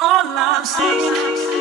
All I'm saying.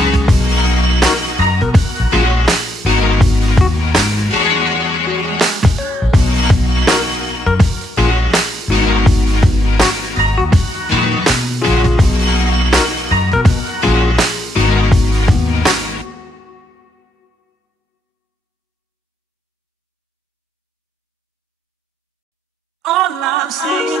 All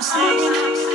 I'm saying.